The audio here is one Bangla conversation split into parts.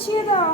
মিশিয়ে দাও।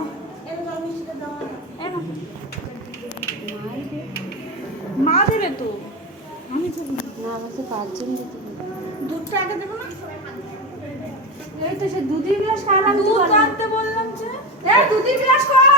মা দেবে তো। আমি দেবো না। আমাকে পাঁচজন দিতে দুধটা আগে দেবো না? এই তো সে দুধের গ্লাস খাওয়া দুধ আনতে বললাম যে। এই দুধের গ্লাস কই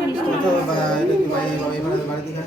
অল্প মিষ্টি বা- এটা কি বাড়ি এবারে না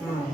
হুম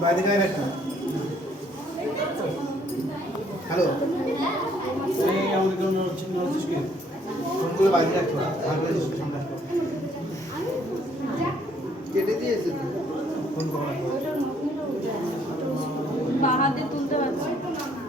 বাড়িতে খায় না হ্যালো এই আমাদের কেউ নড়ছিস নড়ছিস কি ফোন করে বাড়িতে রাখতো ভালো সামনে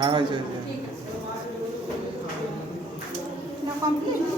হ্যাঁ হয়েছে হয়েছে।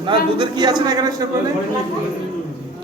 না দুধের কি আছে না এখানে সেটা বলে?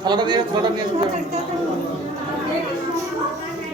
থালাটা নিয়ে থালাটা নিয়ে আসবে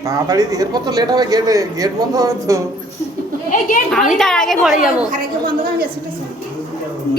তাড়াতাড়ি এরপর তো লেট হবে গেটে গেট বন্ধ হবে তো। আমি তার আগে ঘরে যাব।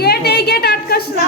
গেট এই গেট আটকাস না।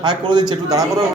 বাকি করে দিচ্ছি একটু দাঁড়া করো।